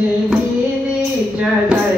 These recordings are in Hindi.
से मिली जगत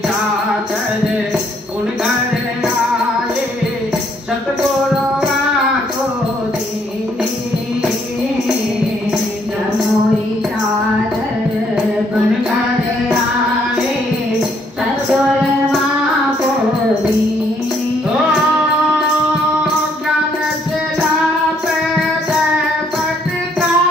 चाकर उन घर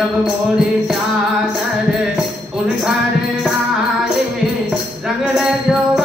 जब मोरे चादर उन घर आए रंग जो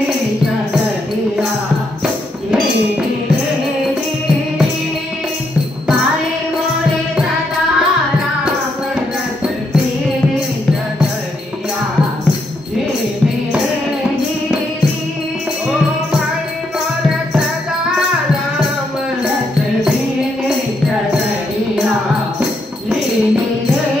Amen.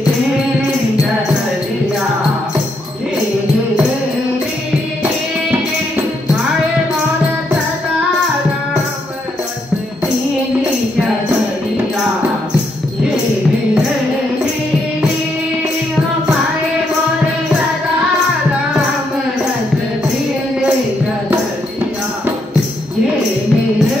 Amen.